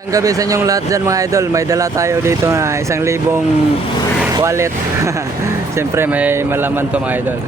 Ang gabi sa inyong lahat dyan mga idol, may dala tayo dito na isang libong wallet. Siyempre may malaman to mga idol.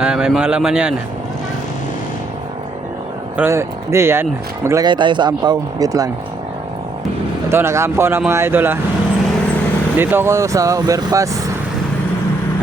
Ah, may mga laman yan. Pero di yan, maglagay tayo sa ampaw. Wait lang. Ito, nag-ampaw na mga idol ah. Dito ako sa overpass.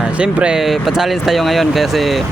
Ah, Siyempre, pa-challenge tayo ngayon kasi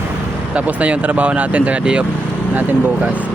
tapos na yung trabaho natin saka di-off natin bukas.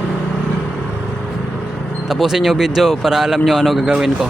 Tapusin nyo video para alam nyo ano gagawin ko.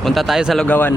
Punta tayo sa Lugawan.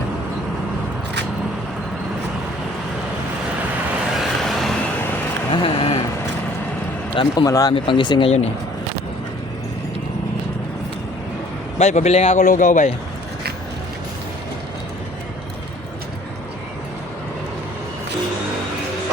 Alam ko marami pang gising ngayon eh. Bay, pabili nga ako lugaw, bay.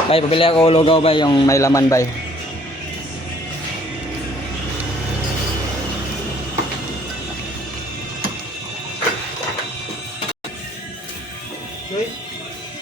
Bay, pabili ako lugaw, bay, yung may laman, bay.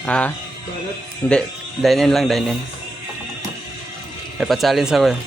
Ah? Hindi, dine in lang, dine in. May pa-challenge ako eh.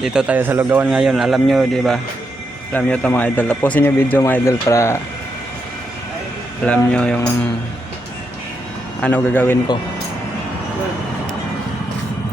Dito tayo sa Lugawan ngayon. Alam nyo, di ba? Alam nyo ito mga idol. Tapusin nyo video mga idol para alam nyo yung ano gagawin ko.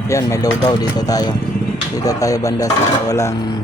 Yan, may lugaw dito tayo. Dito tayo banda sa walang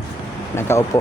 nakaupo.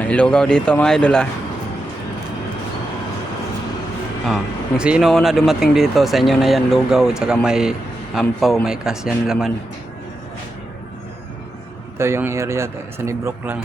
May lugaw dito mga idol ah. Ah, kung sino una dumating dito sa inyo na yan lugaw tsaka may ampaw, may kas yan laman. Ito yung area sa Nibrok lang.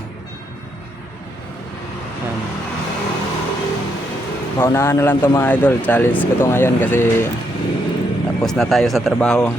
Yan. Paunahan na lang to mga idol. Challenge ko to ngayon kasi tapos na tayo sa trabaho.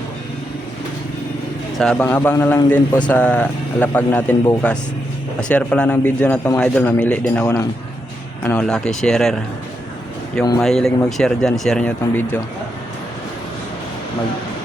Sa abang-abang na lang din po sa lapag natin bukas. Pa-share pala ng video na to mga idol. Mamili din ako ng ano, lucky sharer. Yung mahilig mag-share dyan, share nyo tong video. Mag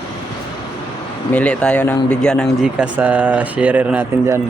Mili tayo ng bigyan ng Gcash sa sharer natin dyan.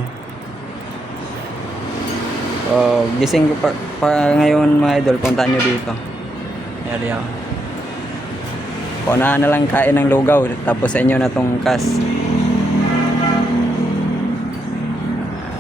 Oh, gising ko pa, pa ngayon mga idol, puntahan nyo dito. Area. Paunahan na lang kain ng lugaw, tapos inyo na tong kas.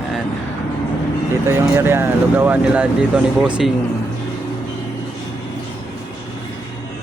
Ayan. Dito yung area, lugawan nila dito ni Bossing.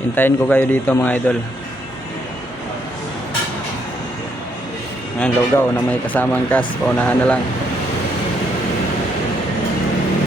Hintayin ko kayo dito mga idol. Ayan, lugaw na may kasamang kas, paunahan na lang.